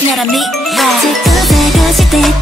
れば花はまた咲いて